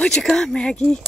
What you got, Maggie?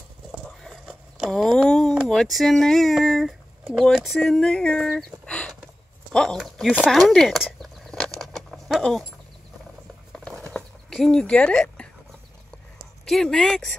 Oh, what's in there? What's in there? Uh-oh, you found it. Uh-oh. Can you get it? Get it, Max.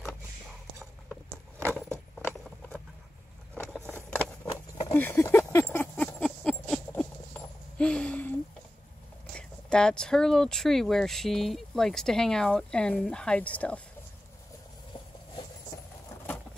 That's her little tree where she likes to hang out and hide stuff.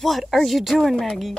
What are you doing, Maggie?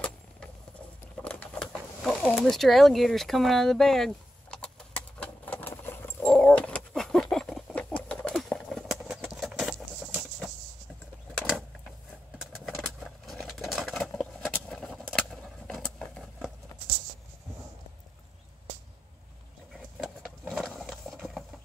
Uh oh, Mr. Alligator's coming out of the bag. Oh.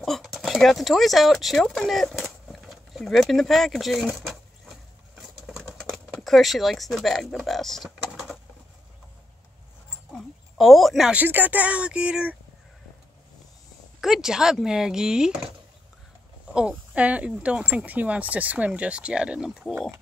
oh, she got the toys out. She opened it. She's ripping the packaging. Of course, she likes the bag the best. Oh, now she's got the alligator. Good job, Maggie. Oh, I don't think he wants to swim just yet in the pool.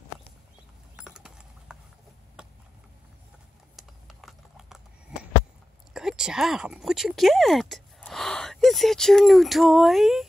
Good job. What'd you get? Is that your new toy?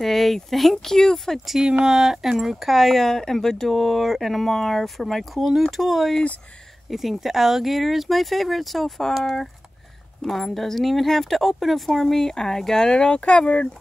Say thank you, Fatima and Rukaya and Bador and Amar for my cool new toys. I think the alligator is my favorite so far. Mom doesn't even have to open it for me. I got it all covered.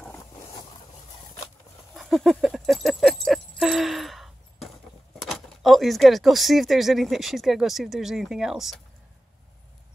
oh, he's got to go see if there's anything. She's got to go see if there's anything else.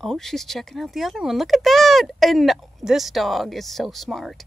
Oh, she's checking out the other one. Look at that. And this dog is so smart.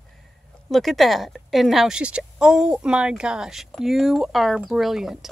Look at that. And now she's, oh my gosh, you are brilliant.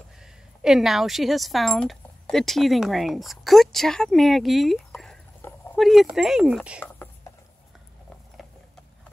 And now she has found the teething rings. Good job, Maggie. What do you think?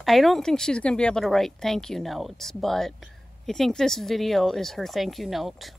I don't think she's going to be able to write thank you notes, but I think this video is her thank you note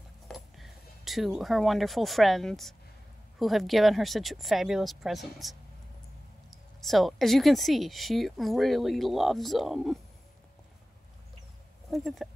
to her wonderful friends who have given her such fabulous presents. So, as you can see, she really loves them. Look at that.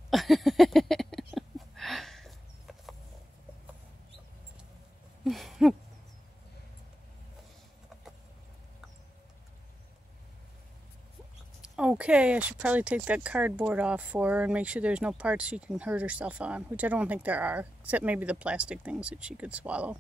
okay, I should probably take that cardboard off for her and make sure there's no parts she can hurt herself on, which I don't think there are, except maybe the plastic things that she could swallow.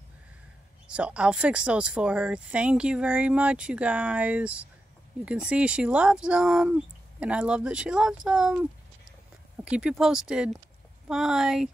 So I'll fix those for her. Thank you very much, you guys. You can see she loves them, and I love that she loves them. I'll keep you posted. Bye.